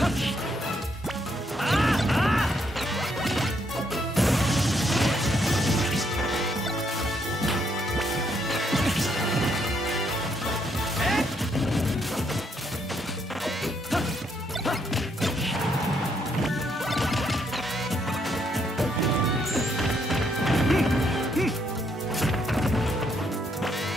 Hush!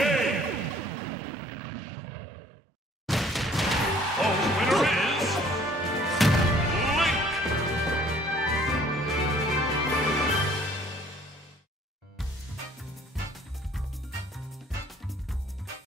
game.